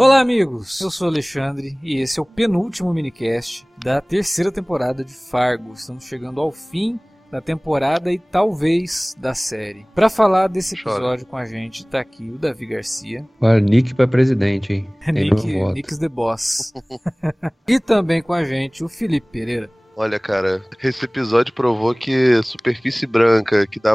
Olá, amigos! Eu sou o Alexandre e esse é o penúltimo minicast da terceira temporada de Fargo. Estamos chegando ao fim da temporada e talvez da série. Para falar desse episódio Chora. com a gente, tá aqui o Davi Garcia. Olha, Nick para presidente, hein? Nick, Nick's the Boss. e também com a gente o Felipe Pereira. Olha, cara, esse episódio provou que superfície branca que dá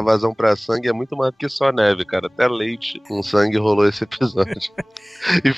vazão pra sangue é muito mais do que só neve, cara. Até leite com sangue rolou esse episódio. e,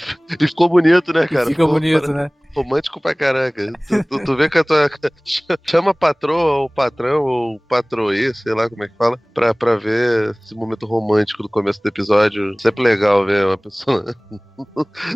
e, ficou bonito, né, cara? E fica bonito, para... né? Romântico pra caraca. Tu, tu, tu, vê que a tua. Chama a patroa, ou patrão, ou patroê, sei lá como é que fala, pra, pra ver esse momento romântico do começo do episódio. Sempre legal ver uma pessoa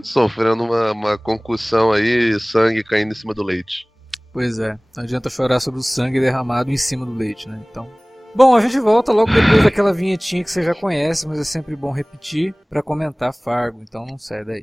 sofrendo uma, uma concussão aí, sangue caindo em cima do leite. Pois é, não adianta chorar sobre o sangue derramado em cima do leite, né? Então. Bom, a gente volta logo depois daquela vinhetinha que você já conhece, mas é sempre bom repetir para comentar Fargo, então não sai daí.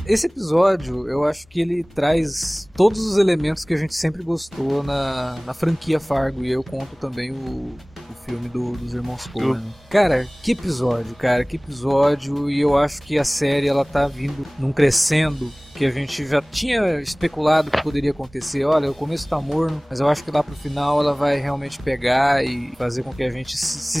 Esse episódio, eu acho que ele traz todos os elementos que a gente sempre gostou na, na franquia Fargo, e eu conto também o, o filme do, dos irmãos Coen. Né? Cara, que episódio, cara, que episódio, e eu acho que a série ela tá vindo num crescendo que a gente já tinha especulado que poderia acontecer. Olha, o começo tá morno, mas eu acho que lá pro final ela vai realmente pegar e fazer com que a gente se, se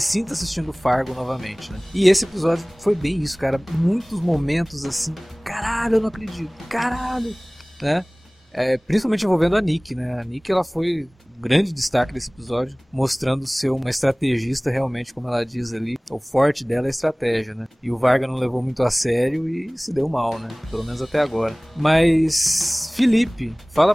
sinta assistindo Fargo novamente, né? E esse episódio foi bem isso, cara. Muitos momentos assim, caralho, eu não acredito, caralho, né? É, principalmente envolvendo a Nick, né? A Nick ela foi grande destaque desse episódio, mostrando ser uma estrategista realmente, como ela diz ali. O forte dela é a estratégia, né? E o Varga não levou muito a sério e se deu mal, né? Pelo menos até agora. Mas, Felipe, fala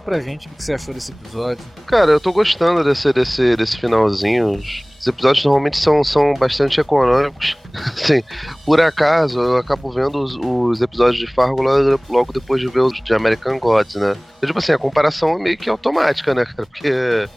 pra gente o que você achou desse episódio. Cara, eu tô gostando desse, desse, desse finalzinho. Os episódios normalmente são, são bastante econômicos. Sim, por acaso eu acabo vendo os, os, episódios de Fargo logo depois de ver os de American Gods, né? Então, tipo assim, a comparação é meio que automática, né, cara? Porque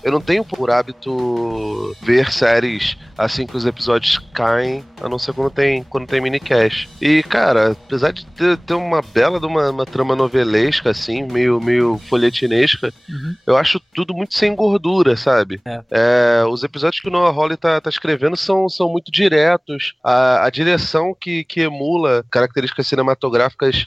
eu não tenho por hábito ver séries assim que os episódios caem, a não ser quando tem, quando tem minicast. E, cara, apesar de ter, ter uma bela de uma, uma, trama novelesca, assim, meio, meio folhetinesca, uhum. eu acho tudo muito sem gordura, sabe? É. É, os episódios que o Noah Hawley tá, tá escrevendo são, são muito diretos. A, a direção que, que emula características cinematográficas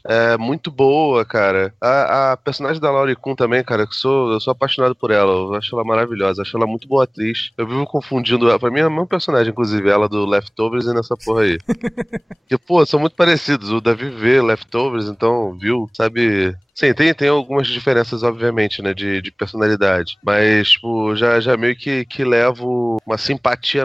é muito boa, cara. A, a personagem da Laurie Kuhn também, cara, que sou, eu sou apaixonado por ela. Eu acho ela maravilhosa, acho ela muito boa atriz. Eu vivo confundindo ela. Pra mim é o mesmo personagem, inclusive, ela do Leftovers e nessa porra aí. que, pô, são muito parecidos. O Davi vê Leftovers, então viu, sabe Sim, tem, tem algumas diferenças, obviamente, né, de, de personalidade. Mas, tipo, já, já meio que, que levo uma simpatia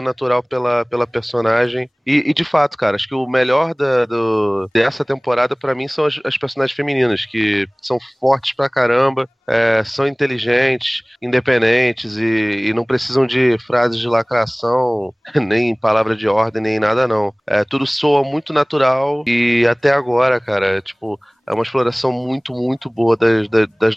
natural pela, pela personagem. E, e de fato, cara, acho que o melhor da, do, dessa temporada, para mim, são as, as, personagens femininas, que são fortes pra caramba, é, são inteligentes, independentes e, e, não precisam de frases de lacração, nem palavra de ordem, nem nada, não. É, tudo soa muito natural e até agora, cara, tipo, é uma exploração muito, muito boa das, das, das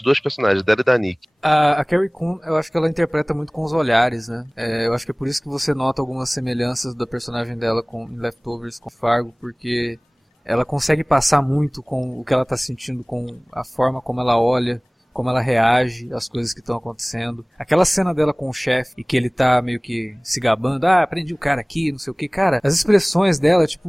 duas personagens, dela e da Nick. A, a Carrie Coon, eu acho que ela interpreta muito com os olhares, né? É, eu acho que é por isso que você nota algumas semelhanças da personagem dela com Leftovers, com Fargo, porque ela consegue passar muito com o que ela está sentindo, com a forma como ela olha como ela reage às coisas que estão acontecendo. Aquela cena dela com o chefe e que ele tá meio que se gabando, ah, aprendi o cara aqui, não sei o que, cara. As expressões dela, tipo,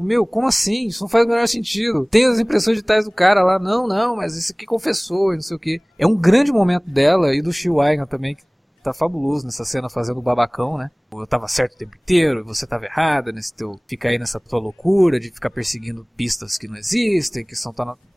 meu, como assim? Isso não faz o menor sentido. Tem as impressões digitais do cara lá, não, não, mas isso aqui confessou e não sei o que. É um grande momento dela e do Shiwaiga também, que tá fabuloso nessa cena fazendo o babacão, né? eu tava certo o tempo inteiro, você tava errada nesse teu, fica aí nessa tua loucura de ficar perseguindo pistas que não existem, que estão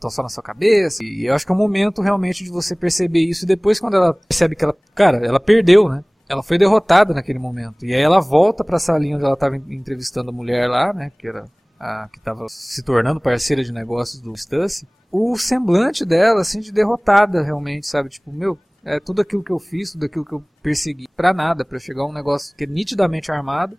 só na sua cabeça. E eu acho que é um momento realmente de você perceber isso. E depois quando ela percebe que ela, cara, ela perdeu, né? Ela foi derrotada naquele momento. E aí ela volta pra salinha onde ela tava entrevistando a mulher lá, né? Que era a que tava se tornando parceira de negócios do Stussy. O semblante dela, assim, de derrotada realmente, sabe? Tipo, meu, é tudo aquilo que eu fiz, tudo aquilo que eu persegui, pra nada, para chegar a um negócio que é nitidamente armado,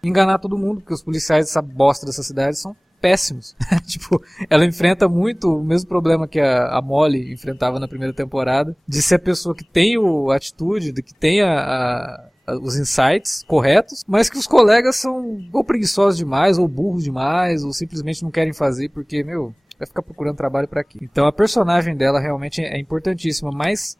enganar todo mundo, porque os policiais dessa bosta dessa cidade são péssimos. tipo, ela enfrenta muito o mesmo problema que a, a Molly enfrentava na primeira temporada, de ser a pessoa que tem o atitude, de que tem a, a, os insights corretos, mas que os colegas são ou preguiçosos demais, ou burros demais, ou simplesmente não querem fazer porque, meu, vai ficar procurando trabalho para quê? Então a personagem dela realmente é importantíssima, mas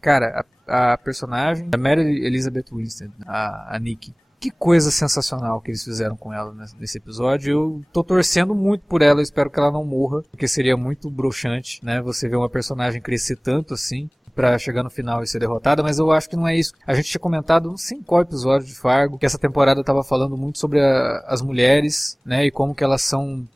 Cara, a, a personagem da Mary Elizabeth Winston, a, a Nick, que coisa sensacional que eles fizeram com ela nesse episódio. Eu tô torcendo muito por ela, espero que ela não morra, porque seria muito broxante, né? Você ver uma personagem crescer tanto assim para chegar no final e ser derrotada, mas eu acho que não é isso. A gente tinha comentado, não sei em qual episódio de Fargo, que essa temporada estava falando muito sobre a, as mulheres, né, e como que elas são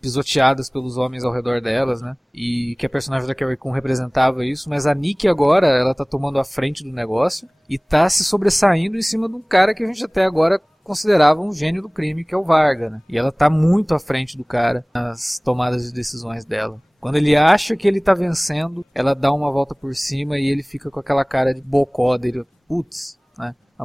pisoteadas pelos homens ao redor delas, né, e que a personagem da Carrie Coon representava isso, mas a Nick agora, ela tá tomando a frente do negócio e tá se sobressaindo em cima de um cara que a gente até agora considerava um gênio do crime, que é o Varga, né? E ela tá muito à frente do cara nas tomadas de decisões dela. Quando ele acha que ele tá vencendo, ela dá uma volta por cima e ele fica com aquela cara de bocó dele. Putz, né? A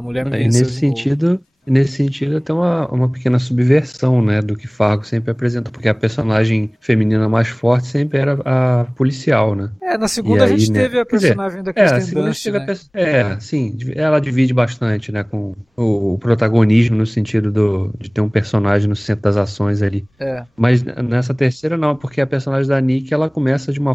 mulher me é, Nesse sentido, nesse sentido, tem uma, uma pequena subversão, né, do que Fargo sempre apresenta, porque a personagem feminina mais forte sempre era a policial, né? É, na segunda a gente né, teve a personagem dizer, da Kristen é, Dunst, né? a, É, sim, ela divide bastante, né, com o, o, protagonismo no sentido do, de ter um personagem no centro das ações ali. É. Mas nessa terceira não, porque a personagem da Nick, ela começa de uma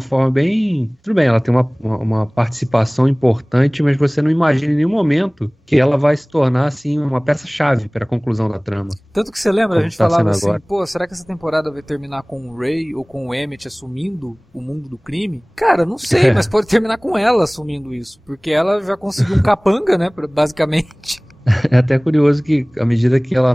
forma bem... Tudo bem, ela tem uma, uma, uma participação importante, mas você não imagina em nenhum momento que ela vai se tornar, assim, uma peça-chave chave para a conclusão da trama. Tanto que você lembra, a gente tá falava assim, agora. pô, será que essa temporada vai terminar com o Ray ou com o Emmett assumindo o mundo do crime? Cara, não sei, mas pode terminar com ela assumindo isso, porque ela já conseguiu um capanga, né, basicamente. É até curioso que, à medida que ela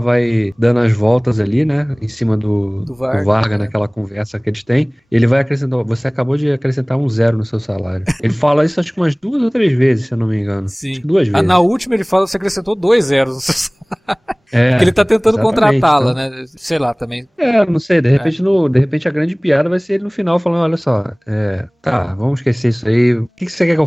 vai dando as voltas ali, né, em cima do, do Varga, do Varga né? naquela conversa que eles têm, ele vai acrescentar. Você acabou de acrescentar um zero no seu salário. Ele fala isso acho que umas duas ou três vezes, se eu não me engano. Sim. duas vezes. Ah, na última ele fala que você acrescentou dois zeros no seu salário. É, Porque ele tá tentando contratá-la, então. né? Sei lá também. É, não sei, de repente, é. no, de repente a grande piada vai ser ele no final falando, olha só, é, tá, vamos esquecer isso aí. O que, que você quer que eu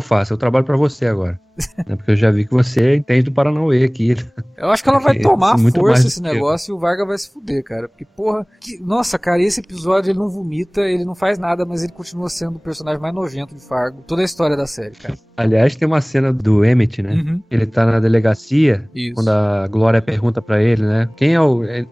faça? Eu trabalho para você agora. é porque eu já vi que você entende do Paranauê aqui. Eu acho que ela vai tomar força esse negócio e o Varga vai se fuder, cara. Porque, porra, que... nossa, cara, esse episódio ele não vomita, ele não faz nada, mas ele continua sendo o personagem mais nojento de Fargo. Toda a história da série, cara. Aliás, tem uma cena do Emmett, né? Uhum. Ele tá na delegacia, Isso. quando a Glória pergunta para ele, né? Quem é o. É,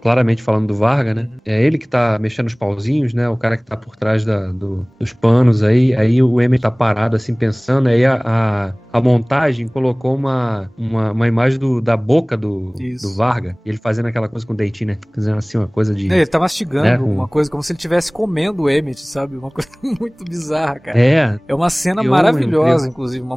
claramente falando do Varga, né? É ele que tá mexendo os pauzinhos, né? O cara que tá por trás da, do, dos panos aí. Aí o Emmett tá parado assim pensando, aí a, a, a montagem colocou uma, uma, uma imagem do, da boca do, do Varga, ele fazendo aquela coisa com o dentinho, né? Fazendo assim uma coisa de. É, ele tá mastigando né? uma coisa, como se ele estivesse comendo o Emmett, sabe? Uma coisa muito bizarra, cara. É. É uma cena maravilhosa, inclusive, uma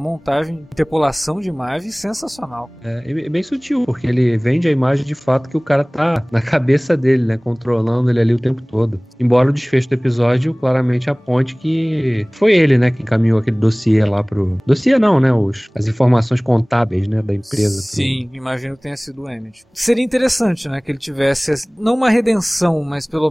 montagem, interpolação de imagem sensacional. É, é bem sutil, porque ele vende a imagem de fato que o cara tá na cabeça dele, né? Controlando ele ali o tempo todo. Embora o desfecho do episódio claramente aponte que foi ele, né? Que encaminhou aquele dossiê lá pro. Dossiê não, né? Os, as informações contábeis, né? Da empresa. Sim, pro... imagino que tenha sido o Emmett. Seria interessante, né? Que ele tivesse, não uma redenção, mas pelo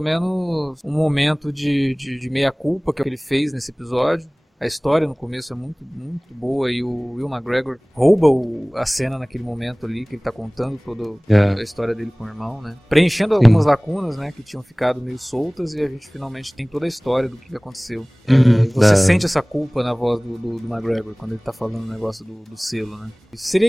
menos um momento de, de, de meia-culpa que ele fez nesse episódio. A história no começo é muito, muito boa e o Will McGregor rouba o, a cena naquele momento ali que ele tá contando toda é. a história dele com o irmão, né? Preenchendo Sim. algumas lacunas, né, que tinham ficado meio soltas e a gente finalmente tem toda a história do que aconteceu. Uhum, é, você da... sente essa culpa na voz do, do, do, McGregor quando ele tá falando o negócio do, do selo, né? Seria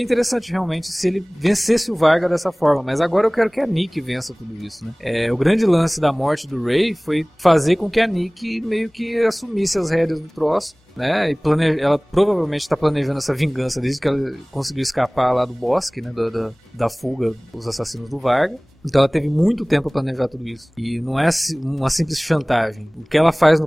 interessante realmente se ele vencesse o Varga dessa forma, mas agora eu quero que a Nick vença tudo isso, né? É, o grande lance da morte do Ray foi fazer com que a Nick meio que assumisse as rédeas do troço né? E plane... ela provavelmente está planejando essa vingança desde que ela conseguiu escapar lá do bosque, né? Da, da, da fuga dos assassinos do Varga. Então ela teve muito tempo para planejar tudo isso. E não é uma simples chantagem. O que ela faz no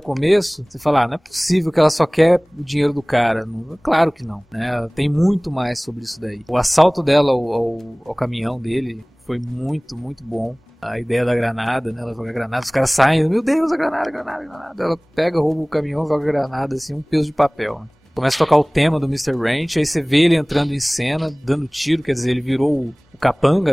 começo, você fala, ah, não é possível que ela só quer o dinheiro do cara. Não, claro que não. Né? Ela tem muito mais sobre isso daí. O assalto dela ao, ao, ao caminhão dele foi muito, muito bom. A ideia da granada, né? Ela joga granada, os caras saem, meu Deus, a granada, a granada, a granada. Ela pega, rouba o caminhão, joga granada, assim, um peso de papel. Né? Começa a tocar o tema do Mr. Ranch, aí você vê ele entrando em cena, dando tiro, quer dizer, ele virou capanga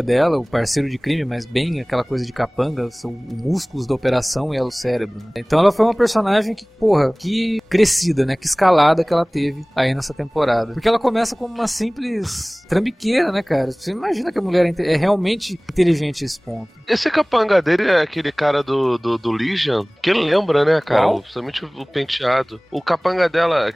dela, o parceiro de crime, mas bem aquela coisa de capanga, são os músculos da operação e ela o cérebro. Né? Então ela foi uma personagem que, porra, que crescida, né? Que escalada que ela teve aí nessa temporada. Porque ela começa como uma simples trambiqueira, né, cara? Você imagina que a mulher é, é realmente inteligente a esse ponto. Esse capanga dele é aquele cara do, do, do Legion, que lembra, né, cara? Qual? Principalmente o penteado. O capanga dela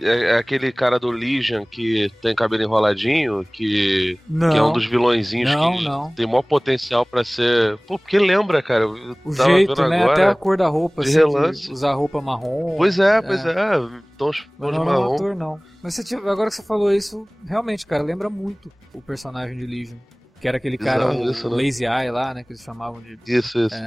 é, é, aquele cara do Legion que tem cabelo enroladinho, que, que é um dos vilõezinhos não, que não. tem maior potencial para ser. Pô, porque lembra, cara? o jeito, né? Agora, Até a cor da roupa, de assim, relance. De usar roupa marrom. Pois é, pois é. é. Tons, tons não, marrom. Não é ator, não. Mas você, agora que você falou isso, realmente, cara, lembra muito o personagem de Legion. Que era aquele cara, Exato, o, isso, né? Lazy Eye lá, né? Que eles chamavam de. Isso, isso, é.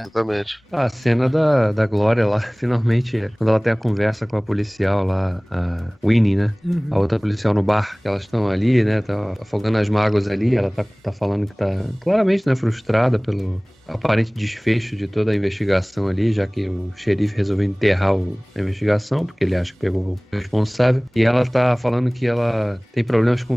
exatamente. A cena da, da Glória lá, finalmente, quando ela tem a conversa com a policial lá, a Winnie, né? Uhum. A outra policial no bar, que elas estão ali, né? Tá afogando as mágoas ali, ela tá, tá falando que tá claramente, né, frustrada pelo, aparente desfecho de toda a investigação ali, já que o xerife resolveu enterrar o, a investigação, porque ele acha que pegou o responsável. E ela tá falando que ela tem problemas com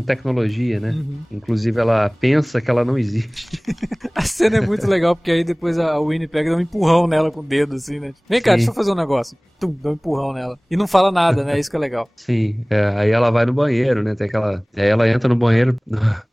tecnologia, né? Uhum. Inclusive, ela pensa que ela não existe. a cena é muito legal, porque aí depois a Winnie pega e dá um empurrão nela com o dedo, assim, né? Vem cá, Sim. deixa eu fazer um negócio. Tum, dá um empurrão nela. E não fala nada, né? Isso que é legal. Sim, é, aí ela vai no banheiro, né? Tem aquela. Aí ela entra no banheiro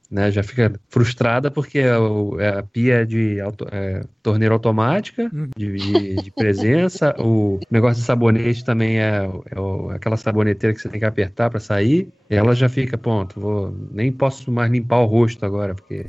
né? Já fica frustrada porque a, é a pia é de auto, é, torneira automática, uhum. de, de, de, presença. o negócio de sabonete também é, é, aquela saboneteira que você tem que apertar para sair. E ela já fica, ponto, vou, nem posso mais limpar o rosto agora, porque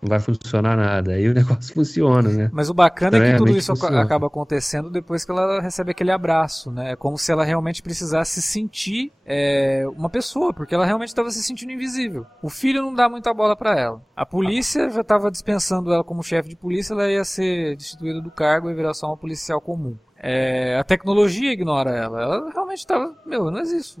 não vai funcionar nada. Aí o negócio funciona, né? Mas o bacana é que tudo isso funciona. acaba acontecendo depois que ela recebe aquele abraço, né? É como se ela realmente precisasse sentir é, uma pessoa, porque ela realmente estava se sentindo invisível. O filho não dá muita bola para ela. A polícia já estava dispensando ela como chefe de polícia, ela ia ser destituída do cargo e virar só uma policial comum. É, a tecnologia ignora ela. Ela realmente estava, meu, eu não existo,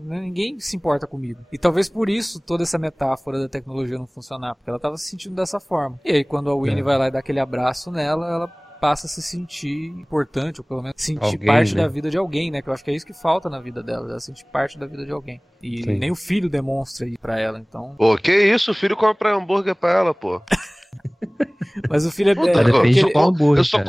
né? ninguém se importa comigo. E talvez por isso toda essa metáfora da tecnologia não funcionar, porque ela estava se sentindo dessa forma. E aí quando a Winnie é. vai lá e dá aquele abraço nela, ela passa a se sentir importante, ou pelo menos sentir alguém, parte né? da vida de alguém, né? Que eu acho que é isso que falta na vida dela, ela sentir parte da vida de alguém. E Sim. nem o filho demonstra isso pra ela, então. Pô, que isso? O filho compra hambúrguer pra ela, pô. Mas o filho é. Puta, é depende de qual hambúrguer. Eu só cara.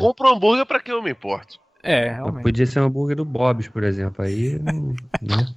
compro hambúrguer pra quem eu me importo. É, realmente. Podia ser um hambúrguer do Bob's, por exemplo. Aí. né?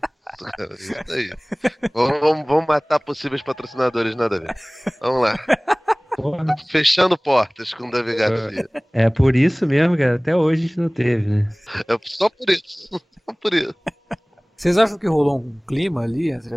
Isso aí. vamos, vamos, vamos, matar possíveis patrocinadores, nada a ver. Vamos lá. Porra. Fechando portas com o Davi Garcia. É por isso mesmo, cara. Até hoje a gente não teve, né? É só por isso. Só por isso. Vocês acham que rolou um clima ali entre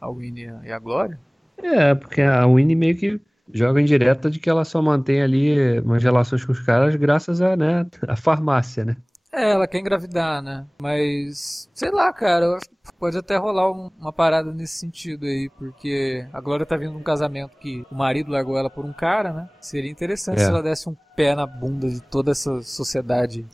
a Winnie e a Glória? É, porque a Winnie meio que joga em direta de que ela só mantém ali umas relações com os caras graças a, né, a farmácia, né? É, ela quer engravidar, né? Mas, sei lá, cara, eu acho que pode até rolar um, uma parada nesse sentido aí, porque a Glória tá vindo de um casamento que o marido largou ela por um cara, né? Seria interessante é. se ela desse um pé na bunda de toda essa sociedade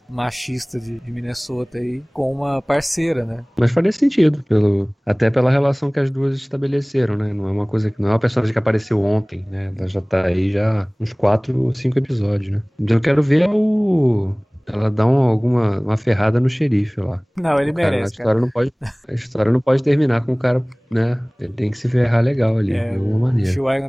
machista de, de, Minnesota aí com uma parceira, né? Mas faria sentido, pelo, até pela relação que as duas estabeleceram, né? Não é uma coisa que não é uma personagem que apareceu ontem, né? Ela já tá aí já uns quatro ou cinco episódios, né? Eu quero ver o ela dá um, alguma uma ferrada no xerife lá. Não, ele cara, merece. A história, Não pode, a história não pode terminar com o cara, né? Ele tem que se ferrar legal ali, é, de alguma maneira. O Schweiger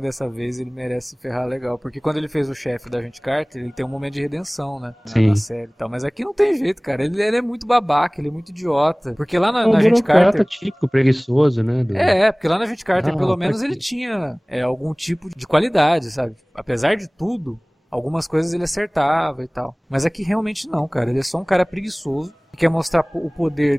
dessa vez ele merece se ferrar legal. Porque quando ele fez o chefe da gente Carter, ele tem um momento de redenção, né? Sim. Na série e tal. Mas aqui não tem jeito, cara. Ele, ele é muito babaca, ele é muito idiota. Porque lá na, é um na gente Carter. típico, preguiçoso, né? Do... É, porque lá na gente Carter, ah, pelo menos, ele tinha é, algum tipo de qualidade, sabe? Apesar de tudo, Algumas coisas ele acertava e tal. Mas aqui realmente não, cara. Ele é só um cara preguiçoso que quer mostrar o poder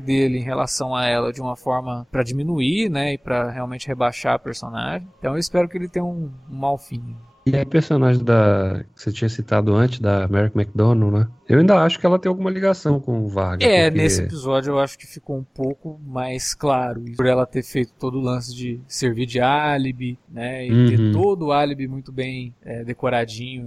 dele em relação a ela de uma forma para diminuir, né, e para realmente rebaixar a personagem. Então eu espero que ele tenha um, um mau fim. E a personagem da que você tinha citado antes, da Merrick McDonald, né? Eu ainda acho que ela tem alguma ligação com o Vargas. É, porque... nesse episódio eu acho que ficou um pouco mais claro. Por ela ter feito todo o lance de servir de álibi, né? E uhum. ter todo o álibi muito bem é, decoradinho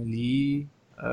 ali.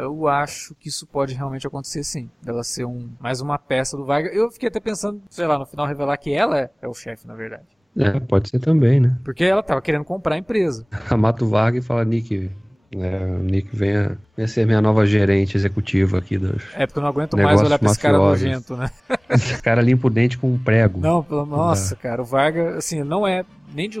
Eu acho que isso pode realmente acontecer sim. Dela ser um, mais uma peça do Vargas. Eu fiquei até pensando, sei lá, no final revelar que ela é o chefe, na verdade. É, pode ser também, né? Porque ela tava querendo comprar a empresa. Mata o Vargas e fala, Nick, É, o Nick venha, venha ser minha nova gerente executiva aqui dos. É, porque eu não aguento mais olhar pra esse cara nojento, né? Esse cara limpa o dente com um prego. Não, nossa, cara, o Varga, assim, não é nem de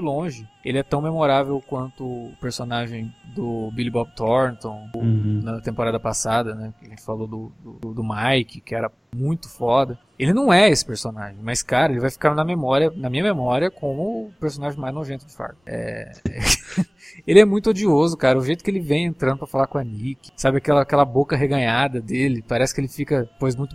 longe, ele é tão memorável quanto o personagem do Billy Bob Thornton uhum. na temporada passada, né? Que a gente falou do, do, do, Mike, que era muito foda. Ele não é esse personagem, mas, cara, ele vai ficar na memória, na minha memória, como o personagem mais nojento de Fargo. É... ele é muito odioso, cara. O jeito que ele vem entrando para falar com a Nick, sabe aquela, aquela boca reganhada dele, parece que ele fica, pôs muito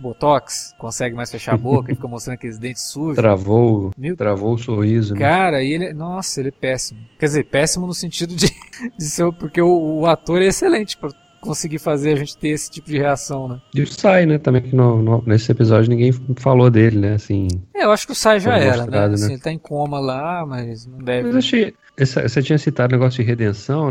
botox, consegue mais fechar a boca, fica mostrando aqueles dentes sujos. Travou, Meu... travou o sorriso. Né? Cara, e ele, nossa, ele é péssimo. Quer dizer, péssimo no sentido de, de ser, porque o, o ator é excelente pra conseguir fazer a gente ter esse tipo de reação, né? E o Sai, né? Também que no, no, nesse episódio ninguém falou dele, né? Assim. É, eu acho que o Sai já era, né? né? Assim, ele tá em coma lá, mas não deve. Mas achei. Você tinha citado o negócio de redenção,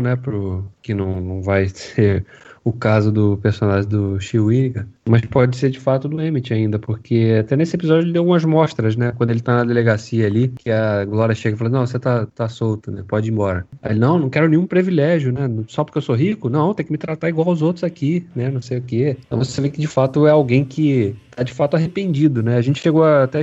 né? Pro, que não, não vai ser o caso do personagem do Chiwiga, mas pode ser de fato do Emmett ainda, porque até nesse episódio ele deu algumas mostras, né? Quando ele tá na delegacia ali, que a Glória chega e fala: Não, você tá, tá solto, né? Pode ir embora. Aí ele, não, não quero nenhum privilégio, né? Só porque eu sou rico? Não, tem que me tratar igual aos outros aqui, né? Não sei o quê. Então você vê que de fato é alguém que tá de fato arrependido, né? A gente chegou até a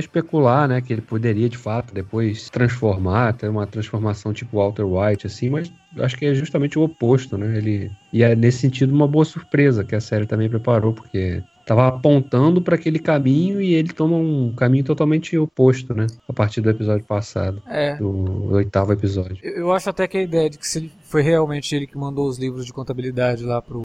especular, né, que ele poderia de fato depois transformar, ter uma transformação tipo Walter White, assim, mas acho que é justamente o oposto, né? Ele e é nesse sentido uma boa surpresa que a série também preparou, porque tava apontando para aquele caminho e ele toma um caminho totalmente oposto, né? A partir do episódio passado, é. do oitavo episódio. Eu acho até que a ideia de que se foi realmente ele que mandou os livros de contabilidade lá pro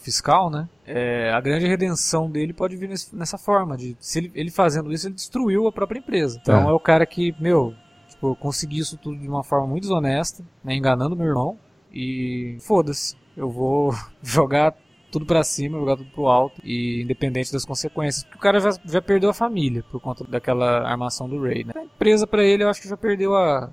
fiscal, né? É, a grande redenção dele pode vir nesse, nessa forma de se ele, ele, fazendo isso ele destruiu a própria empresa. Então é, é o cara que meu tipo, eu consegui isso tudo de uma forma muito desonesta, né, enganando meu irmão e foda-se. Eu vou jogar tudo para cima, jogar tudo pro alto e independente das consequências. Porque o cara já, já perdeu a família por conta daquela armação do Ray, né? A empresa para ele eu acho que já perdeu a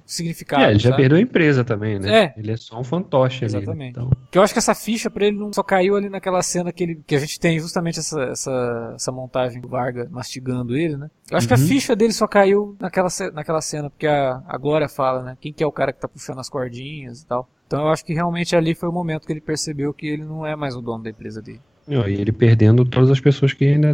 significado. É, ele já perdeu a empresa também, né? É. Ele é só um fantoche Exatamente. ali. Né? Então... Que eu acho que essa ficha para ele não só caiu ali naquela cena que, ele, que a gente tem justamente essa, essa, essa montagem do Varga mastigando ele, né? Eu acho uhum. que a uhum. ficha dele só caiu naquela, naquela cena, porque a, a Glória fala, né? Quem que é o cara que tá puxando as cordinhas e tal. Então eu acho que realmente ali foi o momento que ele percebeu que ele não é mais o dono da empresa dele. E ele perdendo todas as pessoas que ainda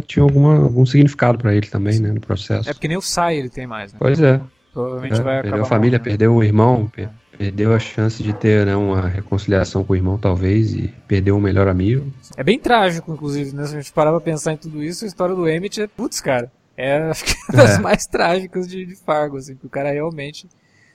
tinham alguma, algum significado para ele também, né, no processo. É porque nem o Sai ele tem mais, né? Pois é. Provavelmente é, vai Perdeu a família, morrendo. perdeu o irmão, é. perdeu a chance de ter né, uma reconciliação com o irmão, talvez, e perdeu o melhor amigo. É bem trágico, inclusive, né? Se a gente parar pra pensar em tudo isso, a história do Emmett é, putz, cara, é acho que é das é. mais trágicas de, de Fargo, assim, que o cara realmente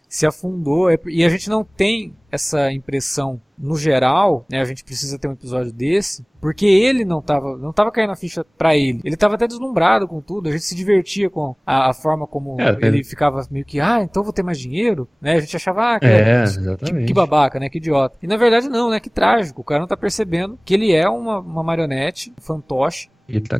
se afundou. É e a gente não tem essa impressão no geral, né? A gente precisa ter um episódio desse, porque ele não tava, não tava caindo a ficha para ele. Ele tava até deslumbrado com tudo, a gente se divertia com a, a forma como é, ele é. ficava meio que, ah, então vou ter mais dinheiro, né? A gente achava, ah, que, é, que, que, babaca, né? Que idiota. E na verdade não, né? Que trágico. O cara não tá percebendo que ele é uma, uma marionete, um fantoche, ele tá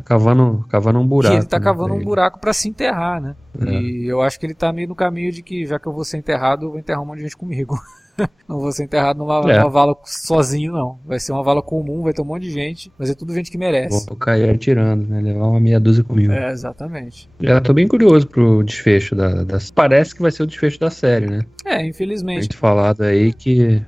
cavando, cavando um buraco. E ele tá né, cavando um buraco para se enterrar, né? É. E eu acho que ele tá meio no caminho de que, já que eu vou ser enterrado, eu vou enterrar um monte de gente comigo. não vou ser enterrado numa, é. numa, vala sozinho, não. Vai ser uma vala comum, vai ter um monte de gente, mas é tudo gente que merece. Vou cair atirando, né? Levar uma meia dúzia comigo. É, exatamente. Já tô bem curioso pro desfecho da, da, Parece que vai ser o desfecho da série, né? É, infelizmente. A gente falado aí que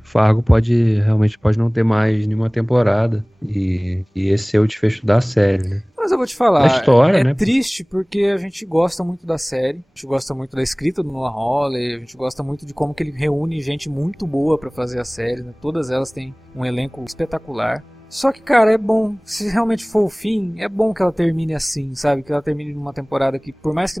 Fargo pode realmente pode não ter mais nenhuma temporada. E, e esse é o desfecho da série, né? Mas eu vou te falar, história, é né? triste porque a gente gosta muito da série, a gente gosta muito da escrita do Noah Hawley, a gente gosta muito de como que ele reúne gente muito boa para fazer a série, né? Todas elas têm um elenco espetacular. Só que, cara, é bom. Se realmente for o fim, é bom que ela termine assim, sabe? Que ela termine numa temporada que, por mais que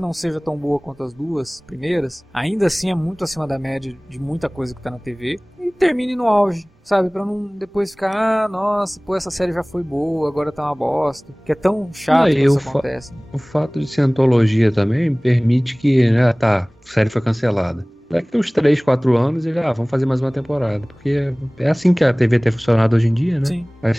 não seja tão boa quanto as duas primeiras, ainda assim é muito acima da média de muita coisa que tá na TV. Termine no auge, sabe? Pra não depois ficar, ah, nossa, pô, essa série já foi boa, agora tá uma bosta. Que é tão chato que isso acontece. Né? O fato de ser antologia também permite que, né, tá, a série foi cancelada daqui uns 3, 4 anos ele, ah, vamos fazer mais uma temporada. Porque é assim que a TV tem funcionado hoje em dia, né? Sim. As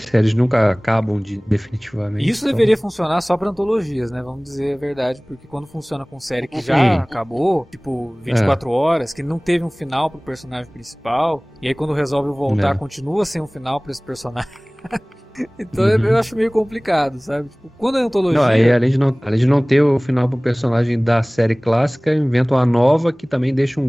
séries nunca acabam de, definitivamente. Isso então... deveria funcionar só para antologias, né? Vamos dizer a verdade, porque quando funciona com série que já acabou, tipo 24 é. horas, que não teve um final pro personagem principal, e aí quando resolve voltar, é. continua sem um final para esse personagem. Então uhum. eu acho meio complicado, sabe? Tipo, quando é antologia. Não, aí, além, de não, além de não ter o final pro personagem da série clássica, inventa uma nova que também deixa um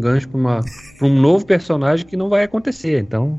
gancho pra, uma, pra um novo personagem que não vai acontecer. Então.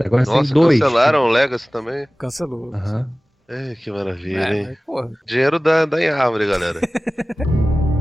Agora Nossa, tem dois. cancelaram o Legacy também? Cancelou. Aham. É, que maravilha, É, hein? mas, porra. Dinheiro dá, dá em árvore, galera.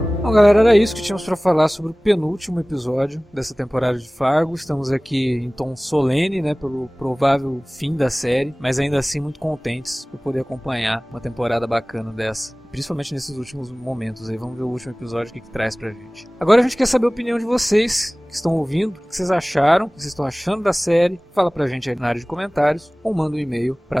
galera, era isso que tínhamos para falar sobre o penúltimo episódio dessa temporada de Fargo. Estamos aqui em tom solene, né, pelo provável fim da série, mas ainda assim muito contentes por poder acompanhar uma temporada bacana dessa. Principalmente nesses últimos momentos aí. Vamos ver o último episódio, o que, que traz pra gente. Agora a gente quer saber a opinião de vocês que estão ouvindo, o que vocês acharam, o que vocês estão achando da série. Fala pra gente aí na área de comentários ou manda um e-mail para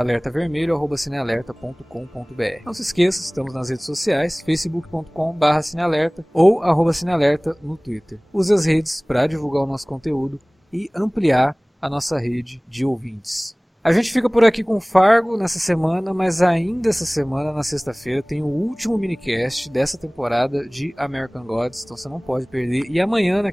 alertavermelho.cinealerta.com.br. Não se esqueça, estamos nas redes sociais, facebook.com.br cinealerta ou arroba cinealerta no Twitter. Use as redes para divulgar o nosso conteúdo e ampliar a nossa rede de ouvintes. A gente fica por aqui com Fargo nessa semana, mas ainda essa semana, na sexta-feira, tem o último minicast dessa temporada de American Gods, então você não pode perder. E amanhã, na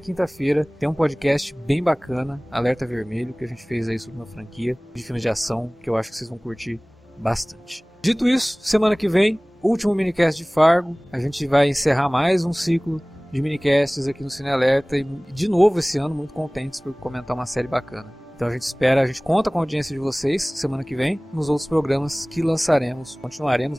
quinta-feira, tem um podcast bem bacana, Alerta Vermelho, que a gente fez aí sobre uma franquia de filmes de ação, que eu acho que vocês vão curtir bastante. Dito isso, semana que vem, último minicast de Fargo, a gente vai encerrar mais um ciclo de minicasts aqui no Cine Alerta e de novo esse ano muito contentes por comentar uma série bacana. Então a gente espera, a gente conta com a audiência de vocês semana que vem nos outros programas que lançaremos, continuaremos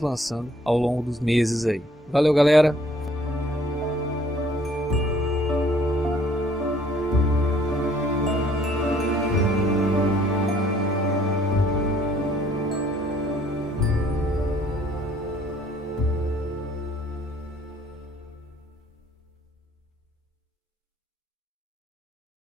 lançando ao longo dos meses aí. Valeu, galera.